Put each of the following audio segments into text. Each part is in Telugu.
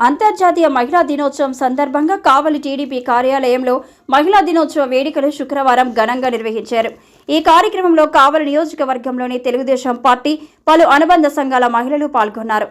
అంతర్జాతీయ మహిళా దినోత్సవం సందర్భంగా కావలి టీడీపీ కార్యాలయంలో మహిళా దినోత్సవ వేడుకలు శుక్రవారం ఘనంగా నిర్వహించారు. ఈ కార్యక్రమంలో కావలి నియోజకవర్గంలోని తెలుగుదేశం పార్టీ పలు అనుబంధ సంఘాల మహిళలు పాల్గొన్నారు.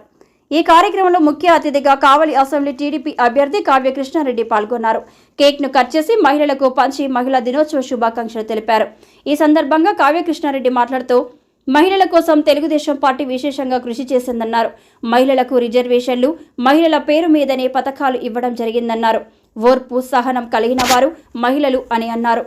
ఈ కార్యక్రమంలో ముఖ్య అతిథిగా కావలి అసెంబ్లీ టీడీపీ అభ్యర్థి కావ్యకృష్ణారెడ్డి పాల్గొన్నారు. కేక్ను కట్ చేసి మహిళలకు పంచి మహిళా దినోత్సవ శుభాకాంక్షలు తెలిపారు. ఈ సందర్భంగా కావ్యకృష్ణారెడ్డి మాట్లాడుతూ మహిళల కోసం తెలుగుదేశం పార్టీ విశేషంగా కృషి చేసిందన్నారు. మహిళలకు రిజర్వేషన్లు మహిళల పేరు మీదనే పథకాలు ఇవ్వడం జరిగిందన్నారు. ఓర్పు సహనం కలిగిన వారు మహిళలు అని అన్నారు.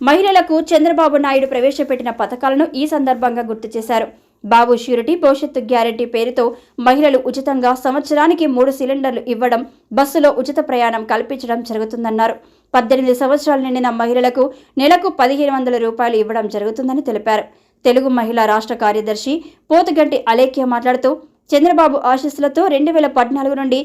మహిళలకు చంద్రబాబు నాయుడు ప్రవేశపెట్టిన పథకాలను ఈ సందర్భంగా గుర్తు చేశారు. బాబు ష్యూరిటీ భవిష్యత్తు గ్యారెంటీ పేరుతో మహిళలు ఉచితంగా సంవత్సరానికి మూడు సిలిండర్లు ఇవ్వడం బస్సులో ఉచిత ప్రయాణం కల్పించడం జరుగుతుందన్నారు. పద్దెనిమిది సంవత్సరాలు నిండిన మహిళలకు నెలకు పదిహేను వందల రూపాయలు ఇవ్వడం జరుగుతుందని తెలిపారు. తెలుగు మహిళా రాష్ట్ర కార్యదర్శి పోతుగంటి అలేఖ్య మాట్లాడుతూ చంద్రబాబు ఆశీస్సులతో రెండు వేల పద్నాలుగు నుండి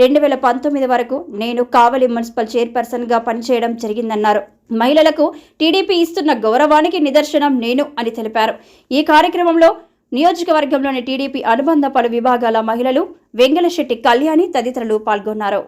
రెండు వేల పంతొమ్మిది వరకు నేను కావలి మున్సిపల్ చైర్పర్సన్గా పనిచేయడం జరిగిందన్నారు. మహిళలకు టీడీపీ ఇస్తున్న గౌరవానికి నిదర్శనం నేను అని తెలిపారు. ఈ కార్యక్రమంలో నియోజకవర్గంలోని టీడీపీ అనుబంధ పలు విభాగాల మహిళలు వెంగళశెట్టి కళ్యాణి తదితరులు పాల్గొన్నారు.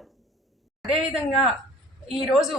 అదేవిధంగా ఈరోజు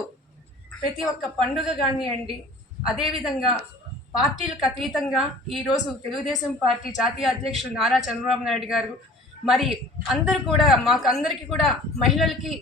ప్రతి ఒక్క పండుగ కానివ్వండి అదేవిధంగా పార్టీలకు అతీతంగా ఈరోజు తెలుగుదేశం పార్టీ జాతీయ అధ్యక్షులు నారా చంద్రబాబు నాయుడు గారు. మరి అందరూ కూడా మాకు అందరికీ కూడా మహిళలకి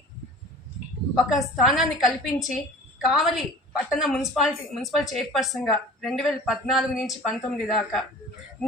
ఒక స్థానాన్ని కల్పించి కావలి పట్టణ మున్సిపాలిటీ మున్సిపల్ చైర్పర్సన్గా రెండు వేల పద్నాలుగు నుంచి పంతొమ్మిది దాకా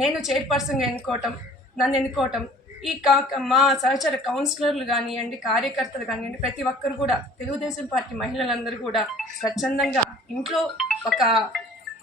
నేను చైర్పర్సన్గా ఎన్నుకోవటం నన్ను ఎన్నుకోవటం ఈ కాక మా సహచర కౌన్సిలర్లు కానివ్వండి కార్యకర్తలు కానివ్వండి ప్రతి ఒక్కరు కూడా తెలుగుదేశం పార్టీ మహిళలందరూ కూడా స్వచ్ఛందంగా ఇంట్లో ఒక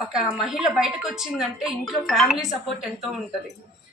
ఒక మహిళ బయటకు వచ్చిందంటే ఇంట్లో ఫ్యామిలీ సపోర్ట్ ఎంతో ఉంటుంది.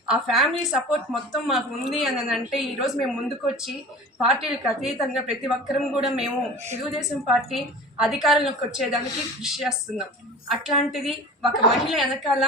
ఆ ఫ్యామిలీ సపోర్ట్ మొత్తం మాకు ఉంది అని అంటే ఈరోజు మేము ముందుకొచ్చి పార్టీలకు అతీతంగా ప్రతి ఒక్కరం కూడా మేము తెలుగుదేశం పార్టీ అధికారంలోకి వచ్చేదానికి కృషి చేస్తున్నాం. అట్లాంటిది ఒక మహిళ వెనకాల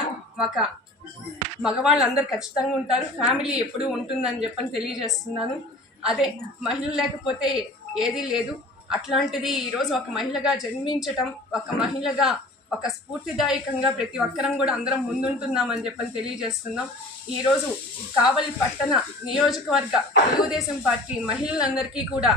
ఒక మగవాళ్ళందరూ ఖచ్చితంగా ఉంటారు. ఫ్యామిలీ ఎప్పుడూ ఉంటుందని చెప్పని తెలియజేస్తున్నాను. అదే మహిళ లేకపోతే ఏదీ లేదు. అట్లాంటిది ఈరోజు ఒక మహిళగా జన్మించటం ఒక మహిళగా ఒక స్ఫూర్తిదాయకంగా ప్రతి ఒక్కరం కూడా అందరం ముందుంటున్నామని చెప్పని తెలియజేస్తున్నాం. ఈరోజు కావలి పట్టణ నియోజకవర్గ తెలుగుదేశం పార్టీ మహిళలందరికీ కూడా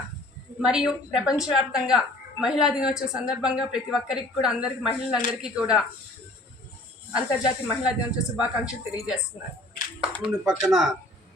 మరియు ప్రపంచవ్యాప్తంగా మహిళా దినోత్సవ సందర్భంగా ప్రతి ఒక్కరికి కూడా అందరికి మహిళలందరికీ కూడా అంతర్జాతీయ మహిళా దినోత్సవ శుభాకాంక్షలు తెలియజేస్తున్నారు పక్కన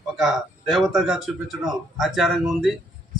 ఒక దేవతగా చూపించడం ఆచారంగా ఉంది.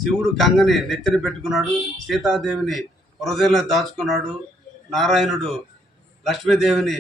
శివుడు గంగని నెత్తిన పెట్టుకున్నాడు. సీతాదేవిని హృదయంలో దాచుకున్నాడు. నారాయణుడు లక్ష్మీదేవిని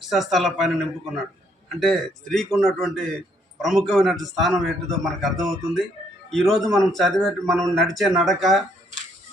అష్టస్థల పైన నింపుకున్నాడు. అంటే స్త్రీకి ఉన్నటువంటి ప్రముఖమైన స్థానం ఏంటిదో మనకు అర్థమవుతుంది. ఈరోజు మనం చదివే మనం నడిచే నడక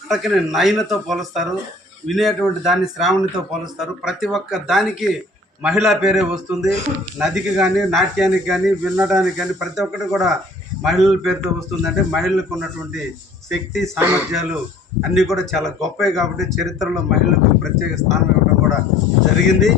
నడకని నయనతో పోలుస్తారు. వినేటువంటి దాన్ని శ్రావణితో పోలుస్తారు. ప్రతి ఒక్క దానికి మహిళా పేరే వస్తుంది. నదికి కానీ నాట్యానికి కానీ వినడానికి కానీ ప్రతి ఒక్కటి కూడా మహిళల పేరుతో వస్తుందంటే మహిళలకు ఉన్నటువంటి శక్తి సామర్థ్యాలు అన్నీ కూడా చాలా గొప్పవి కాబట్టి చరిత్రలో మహిళలకు ప్రత్యేక స్థానం ఇవ్వడం కూడా జరిగింది.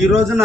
ఈ రోజున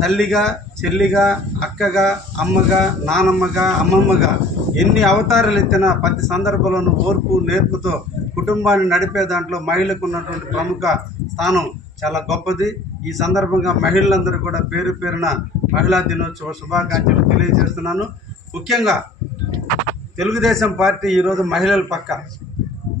తల్లిగా చెల్లిగా అక్కగా అమ్మగా నానమ్మగా అమ్మమ్మగా ఎన్ని అవతారాలు ఎత్తినా ప్రతి సందర్భంలోనూ ఓర్పు నేర్పుతో కుటుంబాన్ని నడిపే దాంట్లో మహిళకు ఉన్నటువంటి ప్రముఖ స్థానం చాలా గొప్పది. ఈ సందర్భంగా మహిళలందరూ కూడా పేరు పేరున మహిళా దినోత్సవ శుభాకాంక్షలు తెలియజేస్తున్నాను. ముఖ్యంగా తెలుగుదేశం పార్టీ ఈరోజు మహిళల పక్క.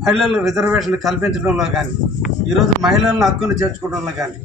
మహిళలు రిజర్వేషన్ కల్పించడంలో కానీ ఈరోజు మహిళలను హక్కును చేర్చుకోవడంలో కానీ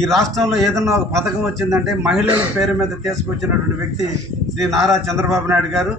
ఈ రాష్ట్రంలో ఏదన్నా ఒక పథకం వచ్చిందంటే మహిళల పేరు మీద తీసుకొచ్చినటువంటి వ్యక్తి శ్రీ నారా చంద్రబాబు నాయుడు గారు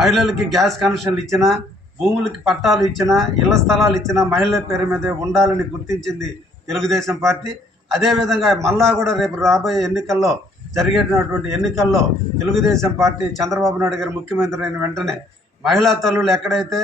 మహిళలకి గ్యాస్ కనెక్షన్లు ఇచ్చినా భూములకి పట్టాలు ఇచ్చినా ఇళ్ళ స్థలాలు ఇచ్చినా మహిళల పేరు మీద ఉండాలని గుర్తించింది తెలుగుదేశం పార్టీ. అదేవిధంగా మళ్ళా కూడా రేపు రాబోయే ఎన్నికల్లో జరిగేటటువంటి ఎన్నికల్లో తెలుగుదేశం పార్టీ చంద్రబాబు నాయుడు గారు ముఖ్యమంత్రి అయిన వెంటనే మహిళా తల్లులు ఎక్కడైతే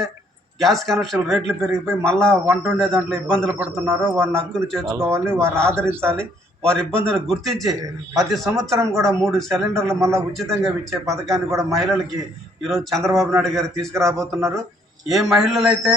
గ్యాస్ కనెక్షన్ రేట్లు పెరిగిపోయి మళ్ళా వంట ఉండే దాంట్లో ఇబ్బందులు పడుతున్నారో వారిని హక్కును చేర్చుకోవాలి వారిని ఆదరించాలి. వారి ఇబ్బందులు గుర్తించి ప్రతి సంవత్సరం కూడా మూడు సిలిండర్లు మళ్ళీ ఉచితంగా ఇచ్చే పథకాన్ని కూడా మహిళలకి ఈరోజు చంద్రబాబు నాయుడు గారు తీసుకురాబోతున్నారు. ఏ మహిళలైతే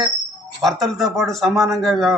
భర్తలతో పాటు సమానంగా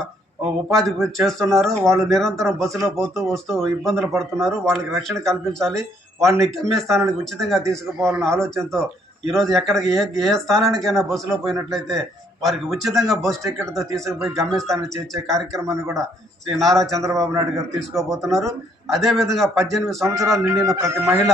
ఉపాధి చేస్తున్నారు వాళ్ళు నిరంతరం బస్సులో పోతూ వస్తూ ఇబ్బందులు పడుతున్నారు. వాళ్ళకి రక్షణ కల్పించాలి. వాళ్ళని గమ్యస్థానానికి ఉచితంగా తీసుకుపోవాలన్న ఆలోచనతో ఈరోజు ఎక్కడికి ఏ ఏ స్థానానికైనా బస్సులో పోయినట్లయితే వారికి ఉచితంగా బస్ టికెట్తో తీసుకుపోయి గమ్యస్థానాన్ని చేర్చే కార్యక్రమాన్ని కూడా శ్రీ నారా చంద్రబాబు నాయుడు గారు తీసుకోబోతున్నారు. అదేవిధంగా పద్దెనిమిది సంవత్సరాలు నిండిన ప్రతి మహిళ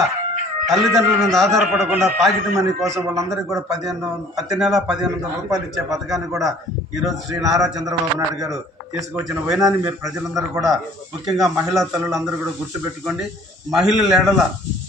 తల్లిదండ్రుల మీద ఆధారపడకుండా పాకెట్ మనీ కోసం వాళ్ళందరికీ కూడా పదిహేను ప్రతి నెల పదిహేను వందల రూపాయలు ఇచ్చే పథకాన్ని కూడా ఈరోజు శ్రీ నారా చంద్రబాబు నాయుడు గారు తీసుకువచ్చిన వైనాన్ని మీరు ప్రజలందరూ కూడా ముఖ్యంగా మహిళా తల్లులందరూ కూడా గుర్తుపెట్టుకోండి. మహిళల ఎడల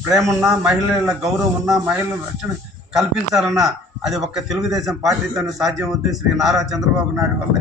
ప్రేమ ఉన్నా మహిళల గౌరవం ఉన్నా మహిళల రక్షణ కల్పించాలన్నా అది ఒక్క తెలుగుదేశం పార్టీతోనే సాధ్యమవుతుంది శ్రీ నారా చంద్రబాబు నాయుడు వల్ల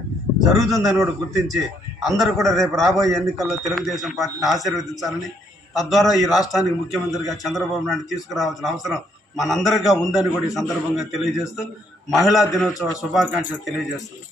జరుగుతుందని కూడా గుర్తించి అందరూ కూడా రేపు రాబోయే ఎన్నికల్లో తెలుగుదేశం పార్టీని ఆశీర్వదించాలని తద్వారా ఈ రాష్ట్రానికి ముఖ్యమంత్రిగా చంద్రబాబు నాయుడు తీసుకురావాల్సిన అవసరం మనందరిగా ఉందని కూడా ఈ సందర్భంగా తెలియజేస్తూ మహిళా దినోత్సవ శుభాకాంక్షలు తెలియజేస్తుంది